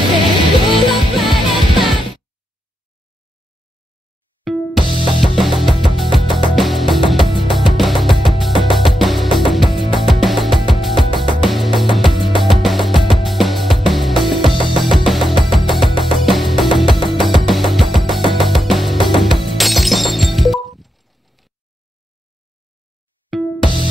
anything